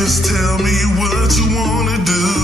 Just tell me what you wanna do.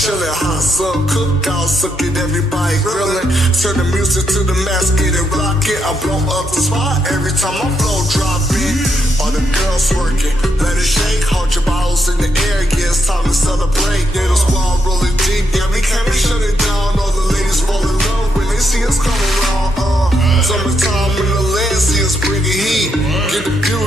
Chillin', hot sun cookout, suckin' everybody grillin'. Turn the music to the mask, get it rockin'. I blow up the spot every time I blow drop in. All the girls working, let it shake, hold your bottles in the air, yeah, it's time to celebrate. Yeah, squad rolling deep, yeah, we can't shut it down. All the ladies fall in love when they see us come around. Uh, summertime in the land, see us bringing heat. Get the view,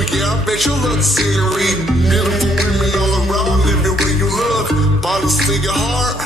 yeah, I bet you love the scenery. Beautiful Your heart,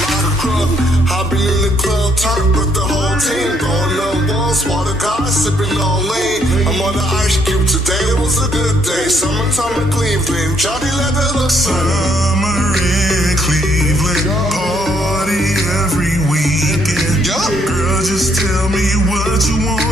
lot club. Hopping in the club, turn with the whole team. Going up walls, water guys, sipping on lane. I'm on the ice cube today, it was a good day. Summertime in Cleveland, Johnny Leather looks. Summer in Cleveland, party every weekend. Yeah. Girl, just tell me what you wanna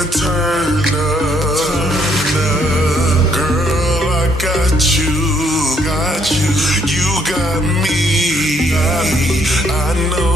Turn up. Girl, I got you, got you, you got me. I know